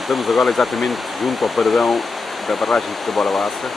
Estamos agora exatamente junto ao paradão da barragem de Cabora-Laça.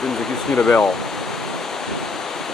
Temos aqui o Sr. Abel,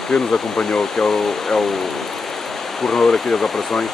que nos acompanhou, que é o, é o coordenador aqui das operações,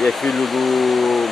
e é filho do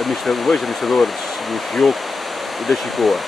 administrador, dois administradores do Chioco e da Chicoa.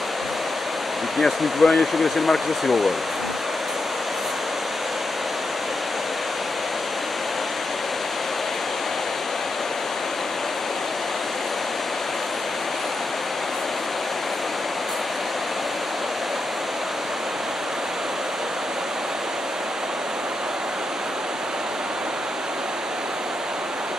E conhece muito bem a Sr. Marcos da Silva.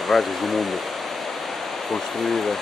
Barragens do mundo construída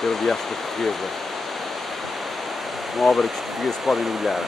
pela diáspora portuguesa. Uma obra que os portugueses podem orgulhar.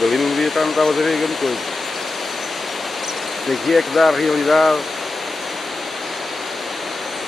Dali não devia estar, não estavas a ver grande coisa. Daqui é que dá a realidade.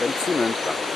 É impressionante.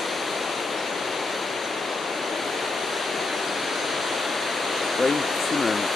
É impressionante.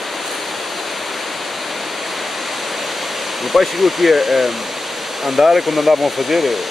Meu pai chegou aqui a, a andar quando andavam a fazer eh,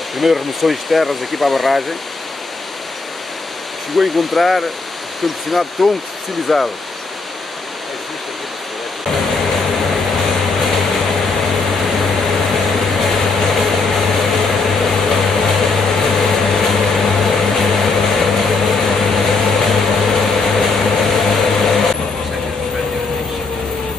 as primeiras remoções de terras aqui para a barragem. Chegou a encontrar, foi impressionado, troncos fossilizados.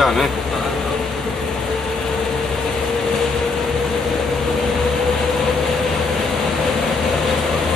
Imagina o que, é que está, não é?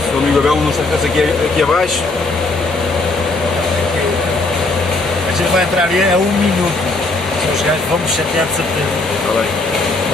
Seu amigo Abel, não sei se aqui, aqui abaixo. A gente vai entrar ali a um minuto. Os gajos vamos chatear de certeza. Está bem.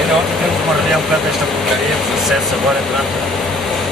Então, temos uma reunião por desta porcaria, temos acesso agora durante,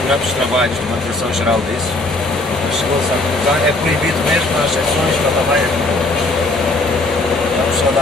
durante os trabalhos de manutenção geral disso. Chegou-se conclusão, é proibido mesmo as secções para Vamos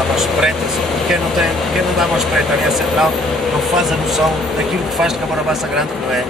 uma espreita, quem não, tem, quem não dá uma espreita ali à central não faz a noção daquilo que faz de Camarabassa Grande, que não é,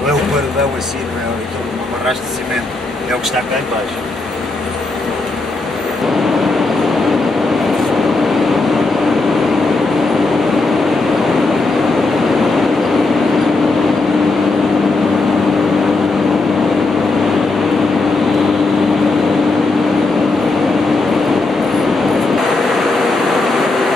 não é o paredão assim, não é uma barragem de cimento, é o que está cá embaixo. facto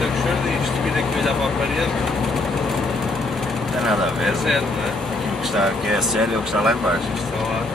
é que o senhor diz, se vir aqui olhar para a parede, não tem nada a ver. é sério, não é? O que está aqui é sério é o que está lá embaixo. Está lá.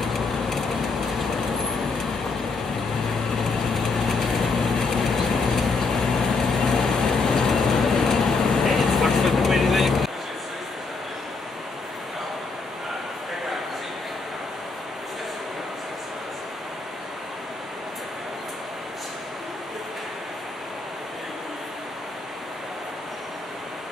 É, de facto foi a primeira ideia que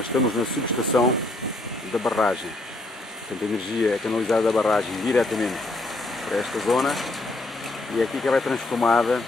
Nós estamos na subestação da barragem. Portanto, a energia é canalizada da barragem diretamente para esta zona e é aqui que ela é transformada,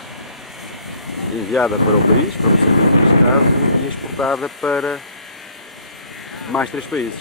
enviada para o país, para Moçambique neste caso, e exportada para mais três países.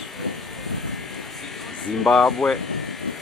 Zimbábue,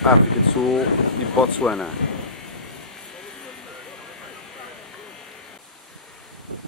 África do Sul e Botsuana.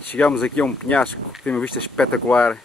Chegamos aqui a um penhasco que tem uma vista espetacular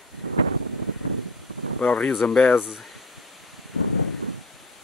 para o rio Zambeze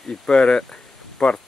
e para parte,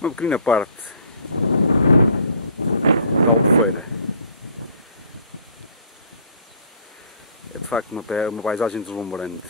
uma pequena parte da Albufeira. É de facto uma, uma paisagem deslumbrante.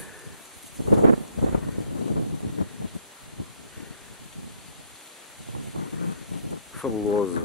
Fabuloso.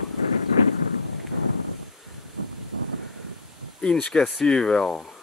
Inesquecível.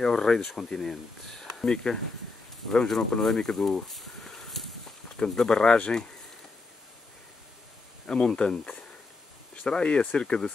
É o rei dos continentes. Vamos ver uma panorâmica do, portanto, da barragem a montante. Estará aí a cerca de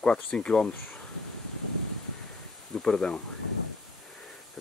4, 5 km do Pardão.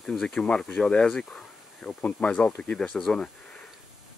Temos aqui o marco geodésico, é o ponto mais alto aqui desta zona,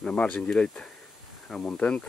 na margem direita a montante.